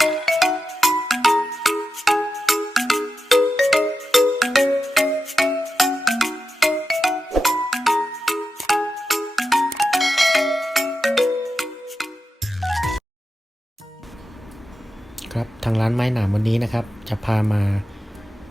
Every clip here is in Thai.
ครับทางร้านไม้หนามวันนี้นะครับ จะพามา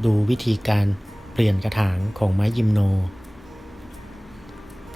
ดูวิธีการเปลี่ยนกระถางของไม้ยิมโน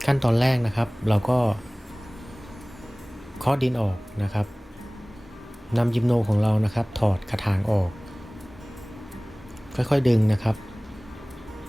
ขั้นตอนแรกนะครับ เราก็เคาะดินออกนะครับ นำยิมโนของเรานะครับ ถอดกระถางออก ค่อยๆดึงนะครับ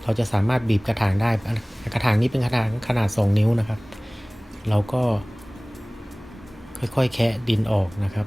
เราจะสามารถบีบกระถางได้กระถางนี้เป็นกระถางขนาด 2 นิ้วนะครับ เราก็ ค่อยๆแคะดินออกนะครับ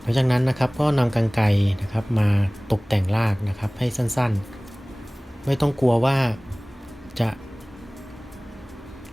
หลังจากนั้นนะครับก็นำกรรไกนะครับมาตกแต่งรากนะครับ ให้สั้นๆ ไม่ต้องกลัวว่าจะ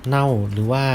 เน่าหรือว่า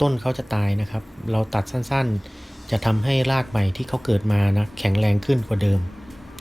ต้นเขาจะตายนะครับ เราตัดสั้นๆ จะทำให้รากใหม่ที่เขาเกิดมานะแข็งแรงขึ้นกว่าเดิม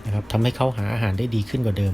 นะครับทำให้เขาหาอาหารได้ดีขึ้นกว่าเดิม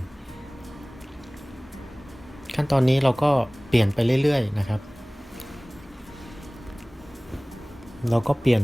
ขั้นตอนนี้เราก็เปลี่ยนไปเรื่อยๆนะครับ เราก็เปลี่ยน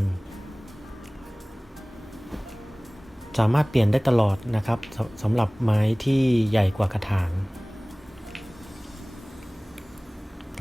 สามารถเปลี่ยนได้ตลอดนะครับสำหรับไม้ที่ใหญ่กว่ากระถาง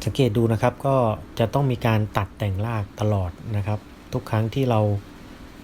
สังเกตดูนะครับก็จะต้องมีการตัดแต่งรากตลอดนะครับ ทุกครั้งที่เรา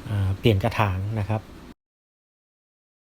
อ่าเปลี่ยนกระถางนะครับ